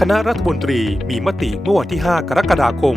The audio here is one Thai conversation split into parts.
คณะรัฐมนตรีมีมติเมื่อวันที่ 5 กรกฎาคม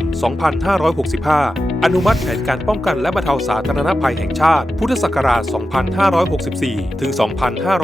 2565 อนุมัติแผนการป้องกันและบรรเทาสาธารณภัยแห่งชาติ พุทธศักราช 2564 ถึง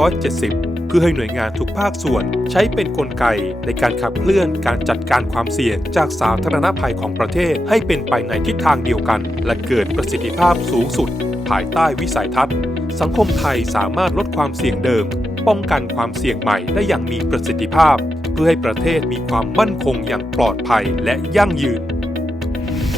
2570 เพื่อให้หน่วยงานทุกภาคส่วนใช้เป็นนกลไกในการขับเคลื่อนการจัดการความเสี่ยงจากสาธารณภัยของประเทศให้เป็นไปในทิศทางเดียวกัน และเกิดประสิทธิภาพสูงสุด ภายใต้วิสัยทัศน์ สังคมไทยสามารถลดความเสี่ยงเดิม ป้องกันความเสี่ยงใหม่ได้อย่างมีประสิทธิภาพ เพื่อให้ประเทศมีความมั่นคงอย่างปลอดภัยและยั่งยืน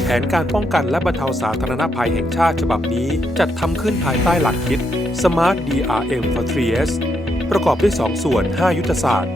แผนการป้องกันและบรรเทาสาธารณภัยแห่งชาติฉบับนี้จัดทำขึ้นภายใต้หลักคิด Smart DRM for 3S ประกอบด้วย 2 ส่วน 5 ยุทธศาสตร์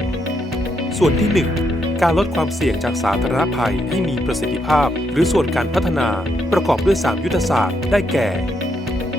ส่วนที่ 1 การลดความเสี่ยงจากสาธารณภัยให้มีประสิทธิภาพ หรือส่วนการพัฒนาประกอบด้วย 3 ยุทธศาสตร์ ได้แก่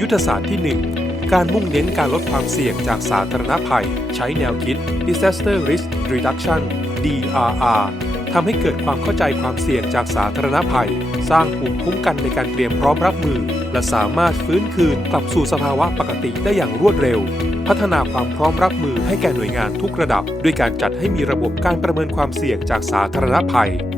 ยุทธศาสตร์ที่ 1 การมุ่งเน้นการลดความเสี่ยงจากสาธารณภัย ใช้แนวคิด Disaster Risk Reduction DRR ทำให้เกิดความเข้าใจความเสี่ยงจากสาธารณภัย สร้างภูมิคุ้มกันในการเตรียมพร้อมรับมือ และสามารถฟื้นคืนกลับสู่สภาวะปกติได้อย่างรวดเร็ว พัฒนาความพร้อมรับมือให้แก่หน่วยงานทุกระดับ ด้วยการจัดให้มีระบบการประเมินความเสี่ยงจากสาธารณภัย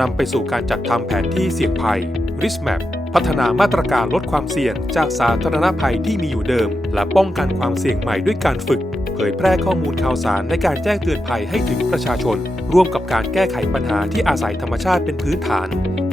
นำไปสู่การจัดทำแผนที่เสี่ยงภัย Risk Map พัฒนามาตรการลดความเสี่ยงจากสาธารณภัยที่มีอยู่เดิม และป้องกันความเสี่ยงใหม่ด้วยการฝึก เผยแพร่ข้อมูลข่าวสารในการแจ้งเตือนภัยให้ถึงประชาชน ร่วมกับการแก้ไขปัญหาที่อาศัยธรรมชาติเป็นพื้นฐาน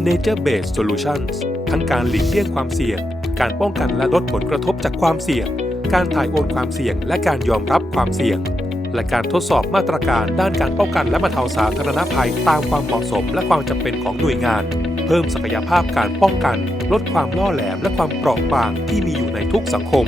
Nature Based Solutions ทั้งการหลีกเลี่ยงความเสี่ยง การป้องกันและลดผลกระทบจากความเสี่ยง การถ่ายโอนความเสี่ยง และการยอมรับความเสี่ยง และการทดสอบมาตรการด้านการป้องกันและบรรเทาสาธารณภัยตามความเหมาะสมและความจำเป็นของหน่วยงาน เพิ่มศักยภาพการป้องกัน ลดความล่อแหลมและความเปราะบางที่มีอยู่ในทุกสังคม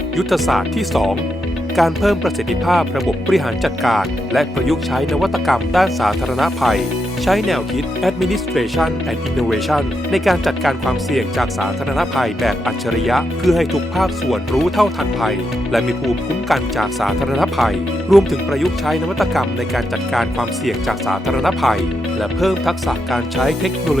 ยุทธศาสตร์ที่ 2 การเพิ่มประสิทธิภาพระบบบริหารจัดการ และประยุกต์ใช้นวัตกรรมด้านสาธารณภัย ใช้แนวคิด Administration and Innovation ในการจัดการความเสี่ยงจากสาธารณภัยแบบอัจฉริยะ เพื่อให้ทุกภาคส่วนรู้เท่าทันภัย และมีภูมิคุ้มกันจากสาธารณภัย รวมถึงประยุกต์ใช้นวัตกรรมในการจัดการความเสี่ยงจากสาธารณภัย และเพิ่มทักษะการใช้เทคโนโล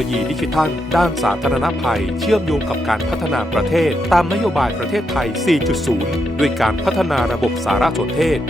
ยีดิจิทัล ด้านสาธารณภัย เชื่อมโยงกับการพัฒนาประเทศ ตามนโยบายประเทศไทย 4.0 ด้วยการพัฒนาระบบสารสนเทศ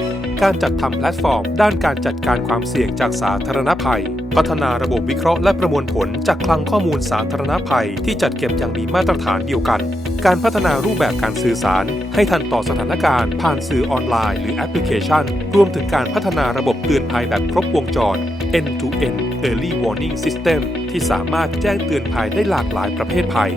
การจัดทำแพลตฟอร์ม ด้านการจัดการความเสี่ยงจากสาธารณภัย พัฒนาระบบวิเคราะห์และประมวลผลจากคลังข้อมูลสาธารณภัยที่จัดเก็บอย่างมีมาตรฐานเดียวกัน การพัฒนารูปแบบการสื่อสาร ให้ทันต่อสถานการณ์ผ่านสื่อออนไลน์หรือแอปพลิเคชัน รวมถึงการพัฒนาระบบเตือนภัยแบบครบวงจร end-to-end early warning system ที่สามารถแจ้งเตือนภัยได้หลากหลายประเภทภัย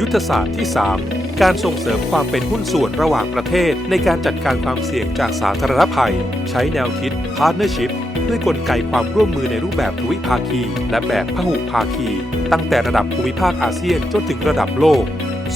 ยุทธศาสตร์ที่ 3การส่งเสริมความเป็นหุ้นส่วนระหว่างประเทศ ในการจัดการความเสี่ยงจากสาธารณภัย ใช้แนวคิด Partnership ด้วยกลไกความร่วมมือในรูปแบบทวิภาคี และแบบพหุภาคี ตั้งแต่ระดับภูมิภาคอาเซียนจนถึงระดับโลก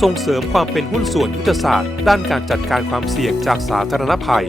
ส่งเสริมความเป็นหุ้นส่วนยุทธศาสตร์ ด้านการจัดการความเสี่ยงจากสาธารณภัย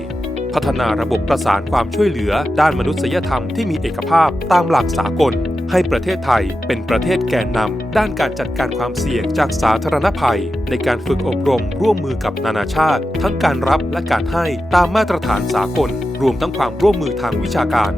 พัฒนาระบบประสานความช่วยเหลือ ด้านมนุษยธรรมที่มีเอกภาพตามหลักสากล ให้ประเทศไทยเป็นประเทศแกนนำด้านการจัดการความเสี่ยงจากสาธารณภัย ในการฝึกอบรมร่วมมือกับนานาชาติ ทั้งการรับและการให้ตามมาตรฐานสากล รวมทั้งความร่วมมือทางวิชาการ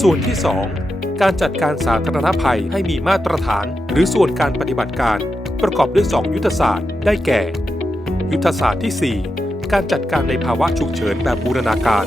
ส่วนที่ 2 การจัดการสาธารณภัยให้มีมาตรฐาน หรือส่วนการปฏิบัติการ ประกอบด้วย 2 ยุทธศาสตร์ ได้แก่ ยุทธศาสตร์ที่ 4 การจัดการในภาวะฉุกเฉินแบบบูรณาการ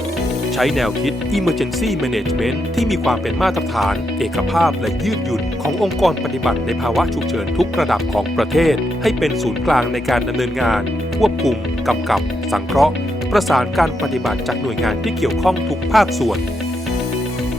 ใช้แนวคิด Emergency Management ที่มีความเป็นมาตรฐาน เอกภาพและยืดหยุ่นขององค์กรปฏิบัติในภาวะฉุกเฉินทุกระดับของประเทศ ให้เป็นศูนย์กลางในการดำเนินงาน ควบคุมกำกับ สังเคราะห์ ประสานการปฏิบัติจากหน่วยงานที่เกี่ยวข้องทุกภาคส่วน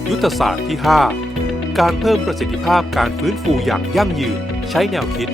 ยุทธศาสตร์ที่ 5 การเพิ่มประสิทธิภาพการฟื้นฟูอย่างยั่งยืน ใช้แนวคิด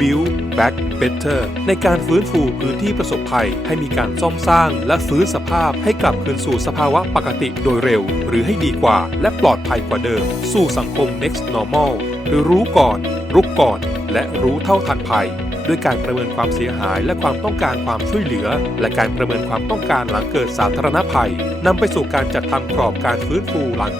Build Back Better ในการฟื้นฟูพื้นที่ประสบภัย ให้มีการซ่อมสร้างและฟื้นสภาพให้กลับคืนสู่สภาวะปกติโดยเร็ว หรือให้ดีกว่าและปลอดภัยกว่าเดิม สู่สังคม next normal หรือรู้ก่อน รุกก่อน และรู้เท่าทันภัย ด้วยการประเมินความเสียหายและความต้องการความช่วยเหลือ และการประเมินความต้องการหลังเกิดสาธารณภัยนำไปสู่การจัดทำกรอบการฟื้นฟูหลัง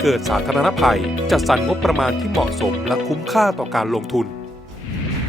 เกิดสาธารณภัย จัดสรรงบประมาณที่เหมาะสมและคุ้มค่าต่อการลงทุน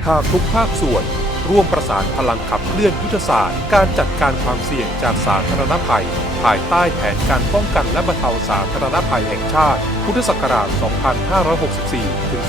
หากทุกภาคส่วนร่วมประสานพลังขับเคลื่อนยุทธศาสตร์ การจัดการความเสี่ยงจากสาธารณภัย ภายใต้แผนการป้องกันและบรรเทาสาธารณภัยแห่งชาติ พุทธศักราช 2564 ถึง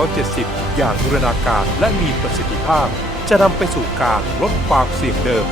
2570 อย่างบูรณาการและมีประสิทธิภาพ จะนำไปสู่การลดความเสี่ยงเดิม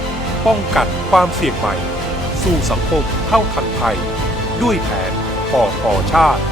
ป้องกันความเสี่ยงใหม่ สู่สังคมเท่าทันภัย ด้วยแผนปออชาติ